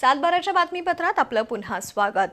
सातबाराच्या बातमीपत्रात आपलं पुन्हा स्वागत.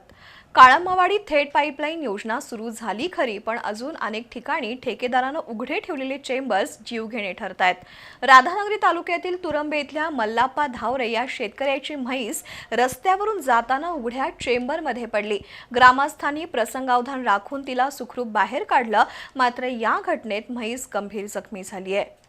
काळामावाडी थेट पाईपलाईन योजना सुरू झाली खरी पण अजून अनेक ठिकाणी ठेकेदारानं उघडे ठेवलेले चेंबर्स जीवघेणे ठरत आहेत राधानगरी तालुक्यातील तुरंबे इथल्या मल्लाप्पा धावरे या शेतकऱ्याची म्हैस रस्त्यावरून जाताना उघड्या चेंबरमध्ये पडली. ग्रामस्थांनी प्रसंगावधान राखून तिला सुखरूप बाहेर काढलं मात्र या घटनेत म्हैस गंभीर जखमी झाली आहे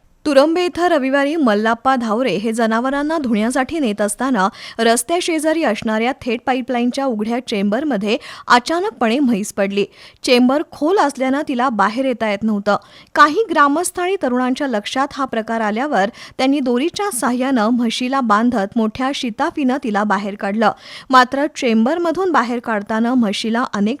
तुरंबे इथं रविवारी मल्लाप्पा धावरे हे जनावरांना धुण्यासाठी नेत असताना रस्त्याशेजारी असणाऱ्या थेट पाईपलाईनच्या उघड्या चेंबरमध्ये अचानकपणे म्हैस पडली. चेंबर खोल असल्यानं तिला बाहेर येता येत नव्हतं. काही ग्रामस्थ आणि तरुणांच्या लक्षात हा प्रकार आल्यावर त्यांनी दोरीच्या साह्यानं म्हशीला बांधत मोठ्या शिताफीनं तिला बाहेर काढलं. मात्र चेंबरमधून बाहेर काढताना म्हशीला अनेक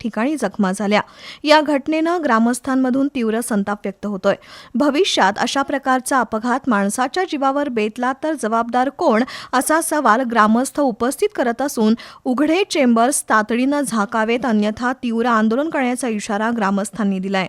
ठिकाणी जखमा झाल्या. या घटनेनं ग्रामस्थांमधून तीव्र संताप व्यक्त होतोय. भविष्यात अशा प्रकारचे अपघात माणसाच्या जीवावर बेतला तर जबाबदार कोण असा सवाल ग्रामस्थ उपस्थित करत असून उघडे चेंबर्स तातडीनं झाकावेत अन्यथा तीव्र आंदोलन करण्याचा इशारा ग्रामस्थांनी दिलाय.